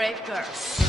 brave girls.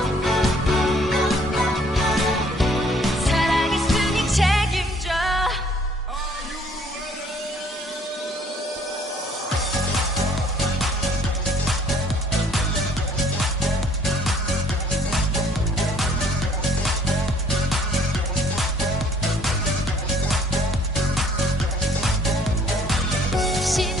shit